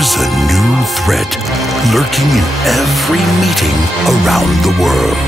There's a new threat lurking in every meeting around the world.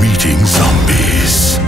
Meeting zombies.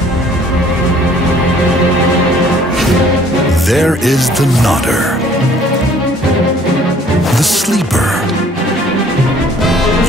There is the nodder. The sleeper.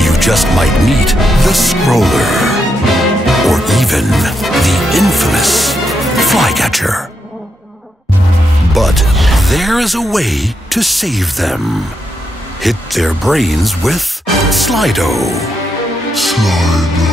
You just might meet the scroller. Or even the infamous flycatcher. But there is a way to save them. Hit their brains with Slido. Slido.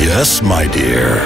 Yes, my dear.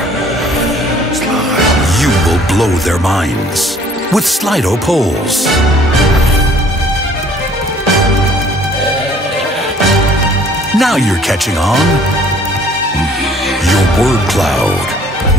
Slido. You will blow their minds with Slido polls. Now you're catching on. Your word cloud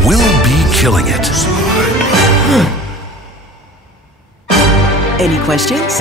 will be killing it. Any questions?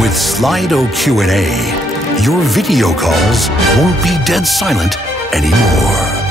With Slido Q&A, your video calls won't be dead silent anymore.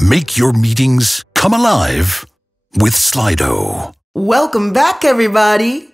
Make your meetings come alive with Slido. Welcome back, everybody.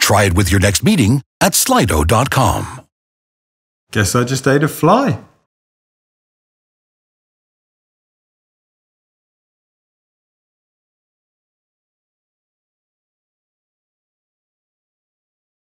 Try it with your next meeting at slido.com. Guess I just ate a fly.